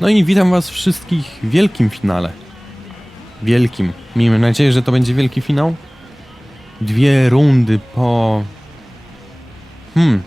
No i witam was wszystkich w wielkim finale. Wielkim. Miejmy nadzieję, że to będzie wielki finał. Dwie rundy po... Hmm.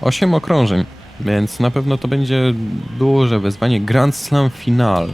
Osiem okrążeń, więc na pewno to będzie duże wyzwanie. Grand Slam Final.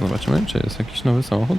Zobaczymy, czy jest jakiś nowy samochód.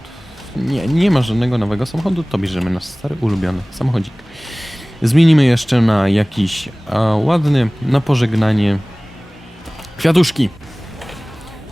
Nie, nie ma żadnego nowego samochodu, to bierzemy nasz stary, ulubiony samochodzik. Zmienimy jeszcze na jakiś a, ładny, na pożegnanie kwiatuszki.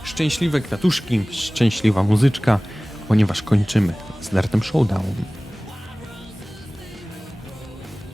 Szczęśliwe kwiatuszki, szczęśliwa muzyczka, ponieważ kończymy z Dartem Showdown.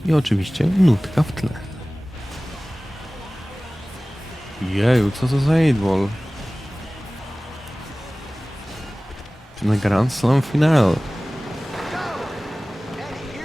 I oczywiście nutka w tle. Jeju, co to za 8-ball? Na Grand Slam Final.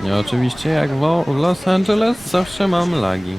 I oczywiście jak w Los Angeles zawsze mam lagi.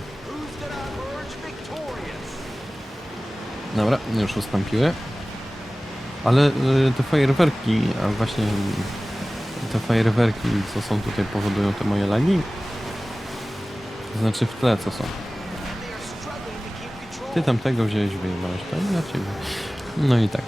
Dobra, już ustąpiły. Ale y, te fajerwerki, a właśnie te fajerwerki, co są tutaj, powodują te moje lagi? Znaczy w tle co są. Ty tam tego wziąłeś, wyjebałeś, to dla ciebie. No i tak.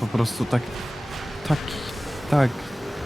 Po prostu tak, tak, tak,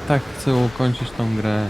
tak chcę ukończyć tą grę,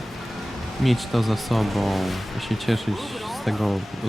mieć to za sobą i się cieszyć z tego,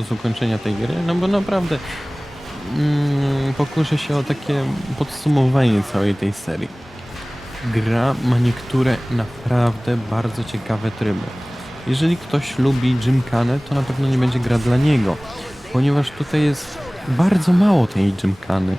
z ukończenia tej gry, no bo naprawdę mm, pokuszę się o takie podsumowanie całej tej serii. Gra ma niektóre naprawdę bardzo ciekawe tryby. Jeżeli ktoś lubi Gymkane, to na pewno nie będzie gra dla niego, ponieważ tutaj jest bardzo mało tej Gymkany,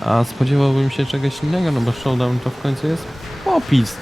a spodziewałbym się czegoś innego, no bo Showdown to w końcu jest popis,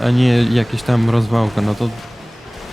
a nie jakieś tam rozwałka, no to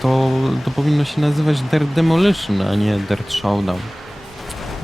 to, to powinno się nazywać Dirt Demolition, a nie Dirt Showdown.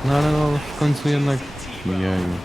No ale no w końcu jednak... Jeju.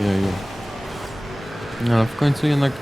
Jeju. No, ale w końcu jednak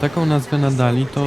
taką nazwę nadali, to...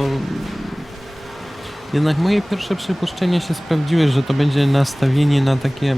Jednak moje pierwsze przypuszczenia się sprawdziły, że to będzie nastawienie na takie...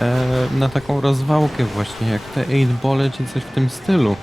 E, na taką rozwałkę właśnie, jak te 8-bole czy coś w tym stylu.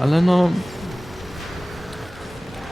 Ale no...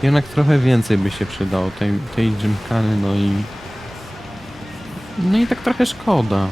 Jednak trochę więcej by się przydało tej, tej gymkany, no i... No i tak trochę szkoda.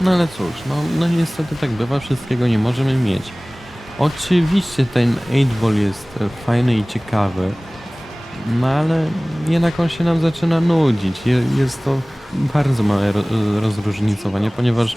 No ale cóż, no, no niestety tak bywa, wszystkiego nie możemy mieć. Oczywiście ten 8-ball jest e, fajny i ciekawy, no ale jednak on się nam zaczyna nudzić. Je, jest to bardzo małe ro, rozróżnicowanie, ponieważ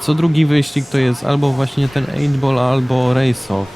co drugi wyścig to jest albo właśnie ten 8-ball, albo race-off,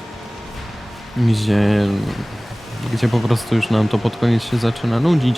gdzie, gdzie po prostu już nam to pod koniec się zaczyna nudzić.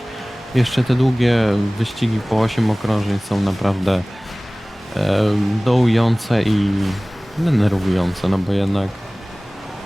Jeszcze te długie wyścigi po 8 okrążeń są naprawdę e, dołujące i denerwujące, no bo jednak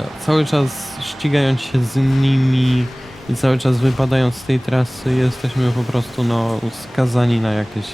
e, cały czas ścigając się z innymi i cały czas wypadając z tej trasy jesteśmy po prostu no skazani na jakieś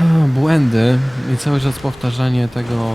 e, błędy i cały czas powtarzanie tego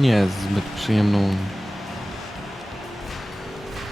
nie jest zbyt przyjemną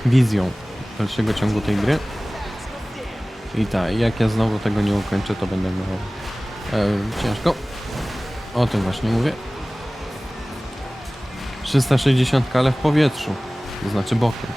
wizją dalszego ciągu tej gry. I tak, jak ja znowu tego nie ukończę, to będę miał e, ciężko. O tym właśnie mówię. 360 ale w powietrzu, to znaczy bokiem.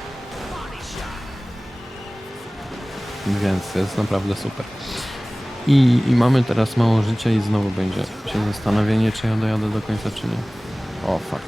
Więc jest naprawdę super. I, I mamy teraz mało życia i znowu będzie się zastanowienie, czy ja dojadę do końca, czy nie. O, fuck.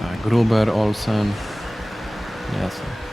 Tak, Gruber, Olsen. Jasne.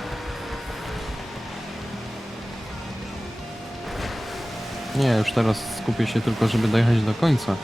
Nie, już teraz skupię się tylko, żeby dojechać do końca.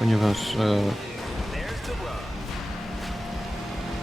Ponieważ... E,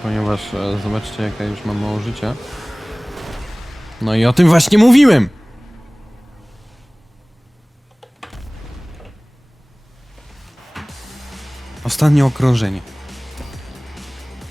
ponieważ e, zobaczcie, jaka już mam mało życia. No i o tym właśnie mówiłem! Ostatnie okrążenie.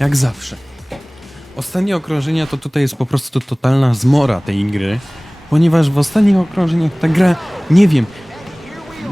Jak zawsze. Ostatnie okrążenia to tutaj jest po prostu totalna zmora tej gry, ponieważ w ostatnich okrążeniach ta gra, nie wiem,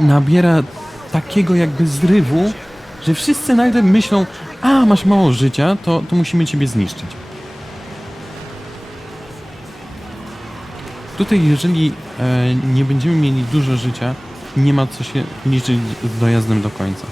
nabiera takiego jakby zrywu, że wszyscy nagle myślą, a masz mało życia, to, to musimy ciebie zniszczyć. Tutaj jeżeli e, nie będziemy mieli dużo życia, nie ma co się liczyć z dojazdem do końca.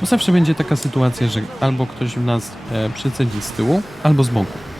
Bo zawsze będzie taka sytuacja, że albo ktoś w nas e, przycedzi z tyłu, albo z boku.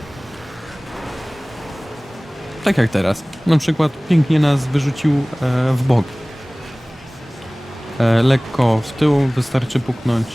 Tak jak teraz. Na przykład pięknie nas wyrzucił e, w bok. E, lekko w tył, wystarczy puknąć,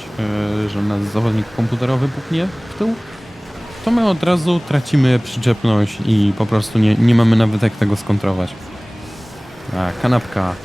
e, że nas zawodnik komputerowy puknie w tył. To my od razu tracimy przyczepność i po prostu nie, nie mamy nawet jak tego skontrować. A, kanapka.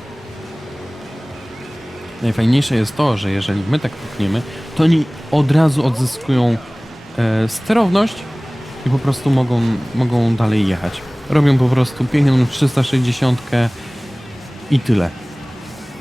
Najfajniejsze jest to, że jeżeli my tak pukniemy, to oni od razu odzyskują e, sterowność i po prostu mogą, mogą dalej jechać. Robią po prostu piękną 360 i tyle.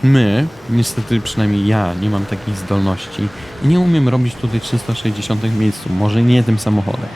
My, niestety przynajmniej ja, nie mam takiej zdolności i nie umiem robić tutaj 360 w miejscu. Może nie tym samochodem.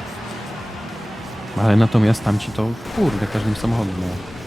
Ale natomiast tamci to kurde każdym samochodem.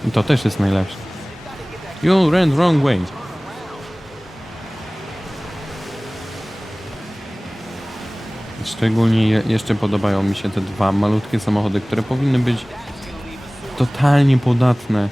I to też jest najlepsze. You ran wrong way. Szczególnie je, jeszcze podobają mi się te dwa malutkie samochody, które powinny być totalnie podatne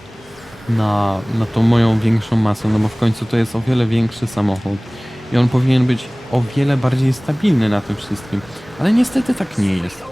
na, na tą moją większą masę, no bo w końcu to jest o wiele większy samochód i on powinien być o wiele bardziej stabilny na tym wszystkim, ale niestety tak nie jest.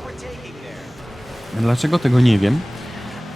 Dlaczego tego nie wiem?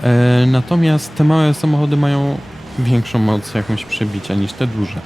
E, natomiast te małe samochody mają większą moc jakąś przebicia niż te duże.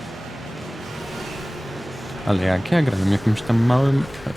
Ale jak ja grałem jakimś tam małym e,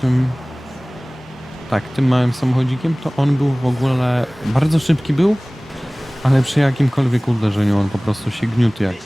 tym tak, tym małym samochodzikiem, to on był w ogóle bardzo szybki był, ale przy jakimkolwiek uderzeniu on po prostu się gniótł jak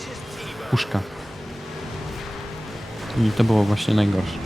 puszka. I to było właśnie najgorsze.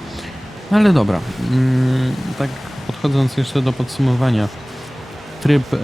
No ale dobra, mm, tak podchodząc jeszcze do podsumowania. Tryb... E,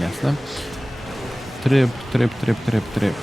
jasne. Tryb, tryb, tryb, tryb, tryb.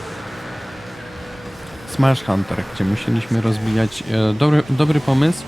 Smash Hunter, gdzie musieliśmy rozbijać e, dobry, dobry pomysł,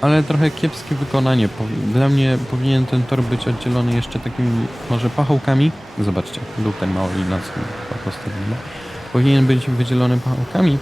ale trochę kiepskie wykonanie. Dla mnie powinien ten tor być oddzielony jeszcze takimi może pachołkami. Zobaczcie, był ten mały po prostu nie. Powinien być wydzielony pachołkami,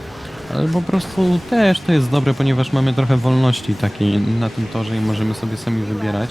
ale po prostu też to jest dobre, ponieważ mamy trochę wolności takiej na tym torze i możemy sobie sami wybierać.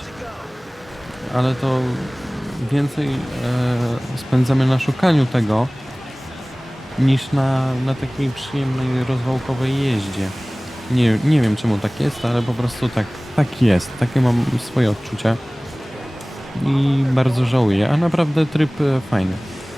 Ale to więcej e, spędzamy na szukaniu tego niż na, na takiej przyjemnej, rozwałkowej jeździe. Nie, nie wiem czemu tak jest, ale po prostu tak, tak jest. Takie mam swoje odczucia. I bardzo żałuję. A naprawdę tryb e, fajny.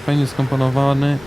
Fajnie skomponowany,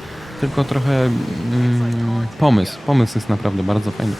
tylko trochę mm, pomysł. Pomysł jest naprawdę bardzo fajny.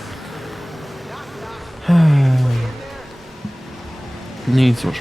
No i cóż.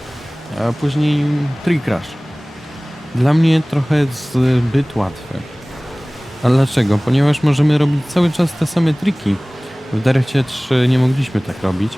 A później Tree Crash. Dla mnie trochę zbyt łatwe. A dlaczego? Ponieważ możemy robić cały czas te same triki. W Derecie 3 nie mogliśmy tak robić.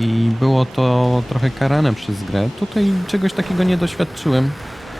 I było to trochę karane przez grę. Tutaj czegoś takiego nie doświadczyłem.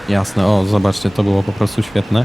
Jasne, o, zobaczcie, to było po prostu świetne.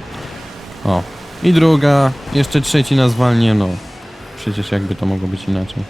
O, i druga, jeszcze trzeci na zwalnie, no. Przecież jakby to mogło być inaczej.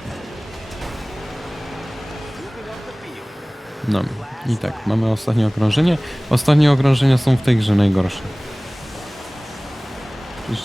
No, i tak, mamy ostatnie okrążenie. Ostatnie okrążenia są w tej grze najgorsze.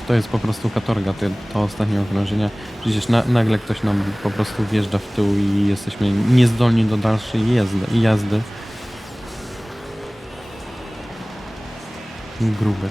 To jest po prostu katorga, te, to ostatnie okrążenia. Przecież na, nagle ktoś nam po prostu wjeżdża w tył i jesteśmy niezdolni do dalszej jazdy. jazdy. Gruby.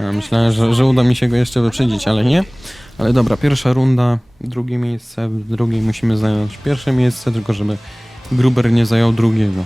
Ja myślałem, że, że uda mi się go jeszcze wyprzedzić, ale nie. Ale dobra, pierwsza runda, drugie miejsce, w drugiej musimy zająć pierwsze miejsce, tylko żeby Gruber nie zajął drugiego.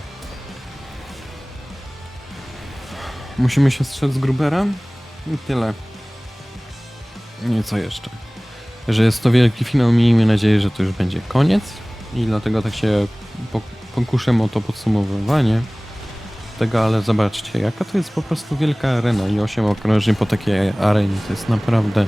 Musimy się strzec z Gruberem i tyle. Nie co jeszcze. Że jest to wielki finał, miejmy nadzieję, że to już będzie koniec i dlatego tak się po- pokuszę o to podsumowywanie tego, ale zobaczcie, jaka to jest po prostu wielka arena i 8 okrążeń po takiej arenie, to jest naprawdę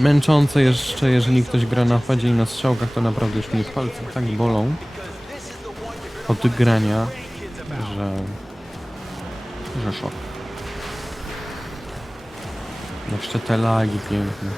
męczące jeszcze, jeżeli ktoś gra na padzie i na strzałkach, to naprawdę już mnie palce tak bolą od grania, że, że szok. Jeszcze te lagi piękne.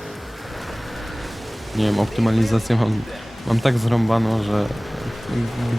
Nie wiem, optymalizację mam, mam tak zrąbaną, że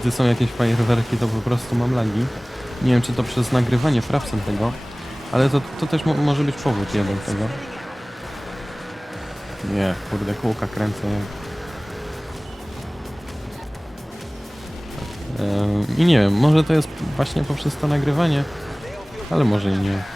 gdy są jakieś fajerwerki, to po prostu mam lagi. Nie wiem, czy to przez nagrywanie frapsem tego, ale to, to też mo może być powód jeden tego. Nie, kurde, kółka kręcę. I nie wiem, może to jest właśnie poprzez to nagrywanie, ale może i nie.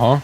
Oho,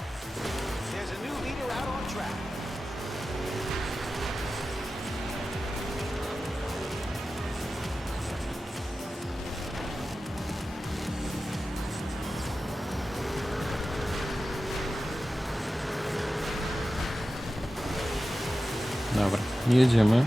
dobra, jedziemy.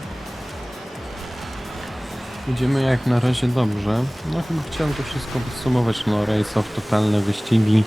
Idziemy jak na razie dobrze. No chyba chciałem to wszystko podsumować. No race off, totalne wyścigi,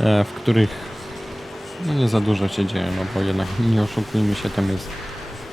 e, w których nie za dużo się dzieje, no bo jednak nie oszukujmy się, tam jest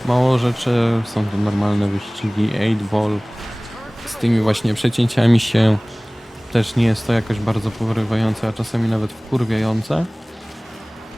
mało rzeczy, są to normalne wyścigi, 8-ball z tymi właśnie przecięciami się też nie jest to jakoś bardzo porywające, a czasami nawet wkurwiające,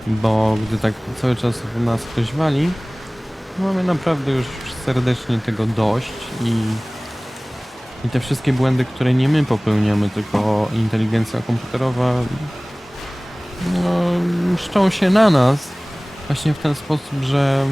bo gdy tak cały czas w nas ktoś wali, mamy naprawdę już serdecznie tego dość i, i te wszystkie błędy, które nie my popełniamy, tylko inteligencja komputerowa no, mszczą się na nas właśnie w ten sposób, że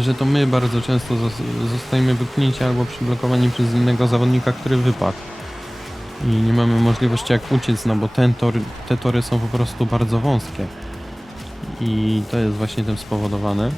że to my bardzo często zos- zostajemy wypchnięci albo przyblokowani przez innego zawodnika, który wypadł. I nie mamy możliwości jak uciec, no bo ten tor, te tory są po prostu bardzo wąskie. I to jest właśnie tym spowodowane.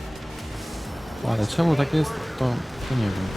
Ale czemu tak jest, to, to nie wiem.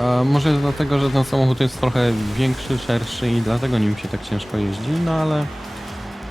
A może dlatego, że ten samochód jest trochę większy, szerszy i dlatego nim się tak ciężko jeździ, no ale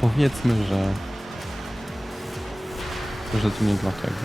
powiedzmy, że że to nie dlatego.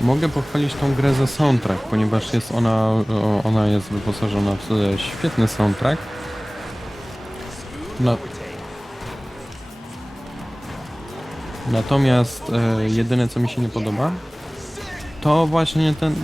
Mogę pochwalić tą grę za soundtrack, ponieważ jest ona, ona jest wyposażona w e, świetny soundtrack. No, natomiast e, jedyne co mi się nie podoba, to właśnie ten,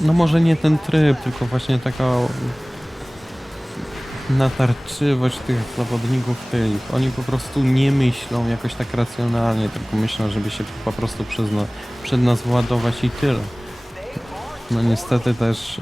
no może nie ten tryb, tylko właśnie taka natarczywość tych zawodników tych. Oni po prostu nie myślą jakoś tak racjonalnie, tylko myślą, żeby się po prostu przez na, przed nas władować i tyle. No niestety też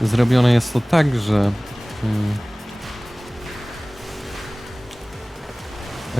zrobione jest to tak, że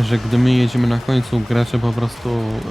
że gdy my jedziemy na końcu, gracze po prostu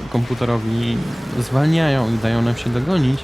komputerowi zwalniają i dają nam się dogonić.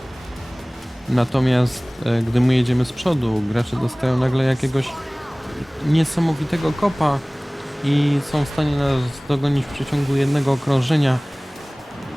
Natomiast e, gdy my jedziemy z przodu, gracze dostają nagle jakiegoś niesamowitego kopa i są w stanie nas dogonić w przeciągu jednego okrążenia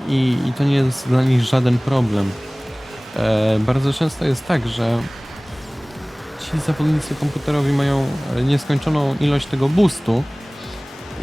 i, i to nie jest dla nich żaden problem. E, bardzo często jest tak, że ci zawodnicy komputerowi mają e, nieskończoną ilość tego boostu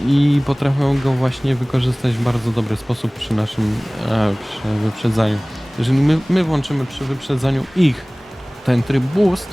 i potrafią go właśnie wykorzystać w bardzo dobry sposób przy naszym e, przy wyprzedzaniu. Jeżeli my, my włączymy przy wyprzedzaniu ich ten tryb boost,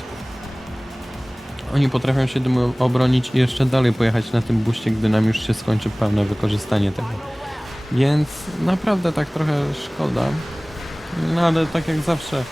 oni potrafią się tym obronić i jeszcze dalej pojechać na tym booście, gdy nam już się skończy pełne wykorzystanie tego. Więc naprawdę tak trochę szkoda. No ale tak jak zawsze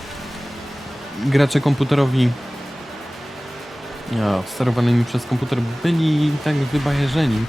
gracze komputerowi ja, sterowanymi przez komputer byli tak wybajeżeni.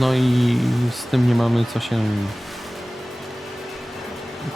No i z tym nie mamy co się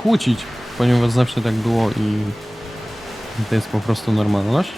kłócić, ponieważ zawsze tak było i to jest po prostu normalność.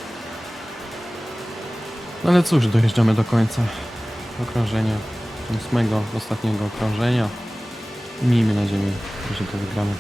No ale cóż, dojeżdżamy do końca okrążenia, ósmego, ostatniego okrążenia. Miejmy nadzieję, że to wygramy.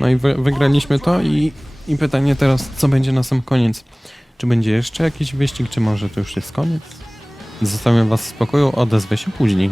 No i wy, wygraliśmy to i, i pytanie teraz, co będzie na sam koniec? Czy będzie jeszcze jakiś wyścig, czy może to już jest koniec? Zostawiam was w spokoju, odezwę się później.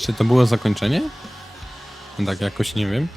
Czy to było zakończenie? Tak jakoś nie wiem.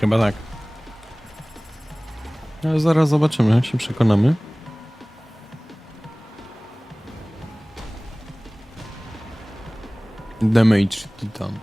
Chyba tak. Ale zaraz zobaczymy, się przekonamy. Damage Titan.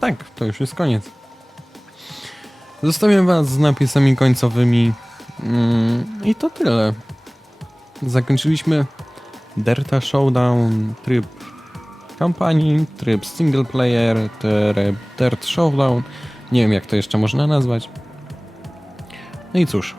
Tak, to już jest koniec. Zostawiam was z napisami końcowymi. Mm, I to tyle. Zakończyliśmy Derta Showdown, tryb kampanii, tryb single player, tryb Dirt Showdown. Nie wiem jak to jeszcze można nazwać. No i cóż.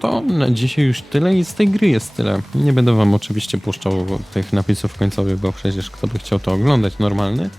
To na dzisiaj już tyle i z tej gry jest tyle. Nie będę wam oczywiście puszczał tych napisów końcowych, bo przecież kto by chciał to oglądać normalny.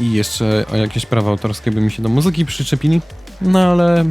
I jeszcze o jakieś prawa autorskie by mi się do muzyki przyczepili. No ale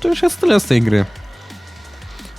to już jest tyle z tej gry.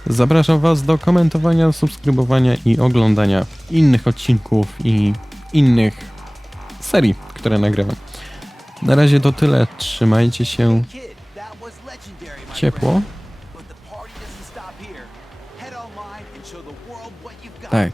Zapraszam Was do komentowania, subskrybowania i oglądania innych odcinków i innych serii, które nagrywam. Na razie to tyle. Trzymajcie się ciepło. Tak.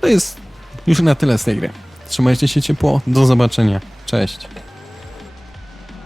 To jest już na tyle z tej gry. Trzymajcie się ciepło. Do zobaczenia. Cześć.